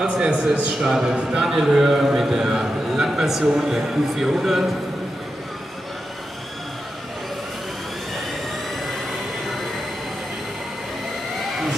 Als erstes startet Daniel Höher mit der Langversion der Q400.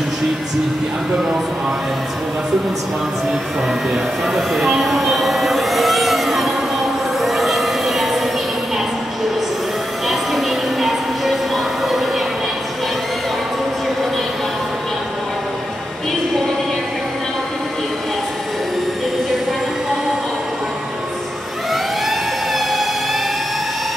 Entschieden sich die Angelov AM 225 von der Thunderfake.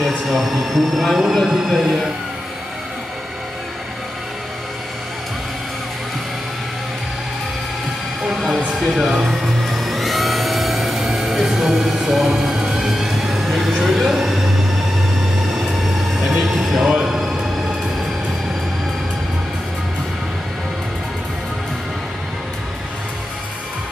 Jetzt noch die Q300 hinterher. Und als Vierter geflogen von Mick